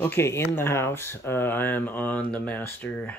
Okay, in the house, uh, I am on the master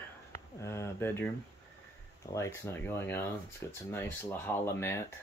uh, bedroom. The light's not going on. It's got some nice Lauhala mat.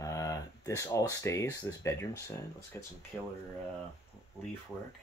Uh, this all stays, this bedroom set. Let's get some killer uh, leaf work.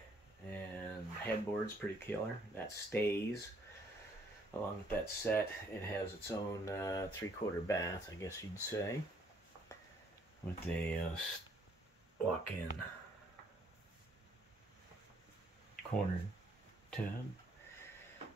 And headboard's pretty killer. That stays. Along with that set, it has its own uh, three-quarter bath, I guess you'd say. With a uh, walk-in corner tub.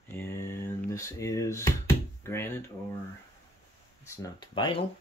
And this is granite or it's not vinyl.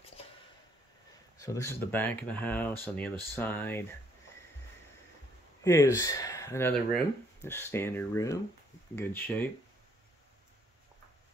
So this is the back of the house. On the other side is another room, a standard room, good shape.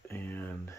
And,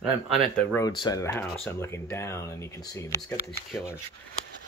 and I'm, I'm at the road side of the house. I'm looking down and you can see it's got these killer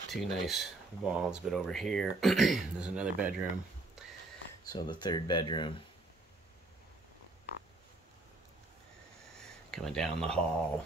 two nice walls. But over here, there's another bedroom. So the third bedroom. Coming down the hall.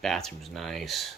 Bathroom's nice.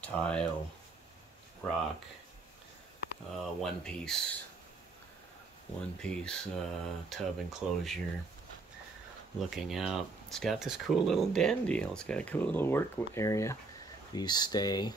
Tile. Rock. Uh, one piece. One piece uh, tub enclosure. Looking out. It's got this cool little den deal. It's got a cool little work area. You stay.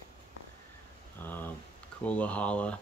Um, cool Lauhala.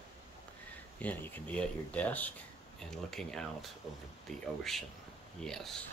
Yeah, you can be at your desk and looking out over the ocean. Yes,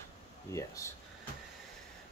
yes.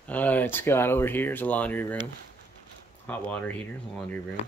Uh, it's got over here is a laundry room, hot water heater, laundry room,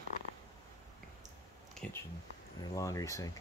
kitchen, or laundry sink.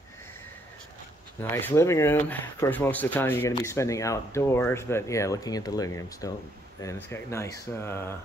Nice living room. Of course, most of the time you're going to be spending outdoors, but yeah, looking at the living room still. And it's got nice uh,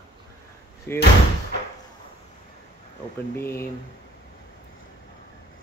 ceilings, open beam.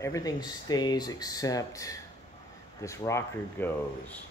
Everything stays except this rocker goes.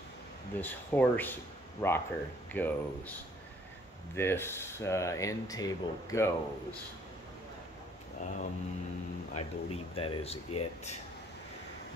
This horse rocker goes. This uh, end table goes. Um, I believe that is it.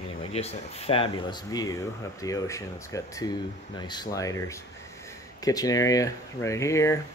Anyway, just a fabulous view up the ocean. It's got two nice sliders. Kitchen area right here.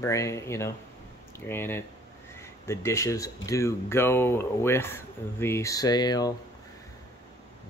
Brain, you know, granite. The dishes do go with the sale.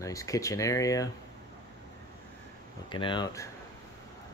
Nice kitchen area. Looking out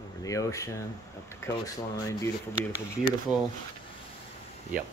over the ocean, up the coastline. Beautiful, beautiful, beautiful. Yep.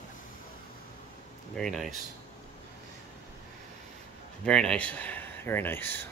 Very nice. Very nice. Very nice.